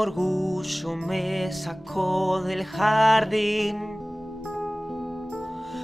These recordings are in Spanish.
orgullo me sacó del jardín.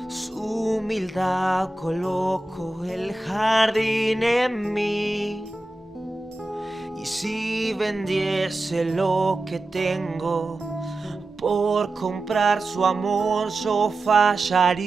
Su humildad colocó el jardín en mí. Y si vendiese lo que tengo por comprar su amor, yo fallaría.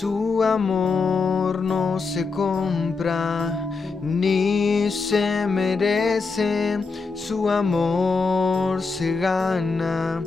Su amor no se compra ni se merece, su amor se gana,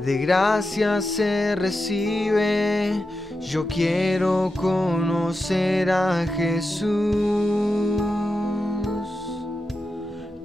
de gracia se recibe. Yo quiero conocer a Jesús.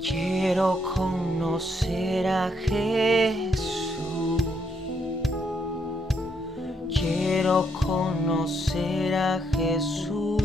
Quiero conocer a Jesús. Conocer a Jesús.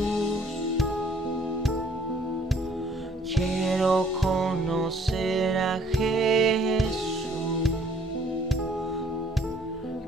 Quiero conocer a Jesús.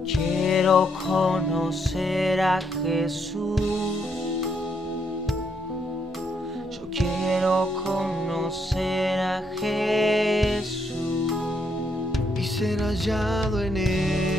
Quiero conocer a Jesús. Yo quiero conocer a Jesús. y ser hallado en él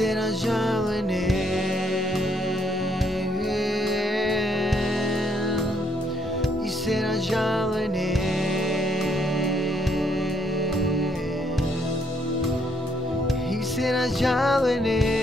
y ser hallado en él y ser hallado en él y ser hallado en él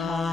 Ah.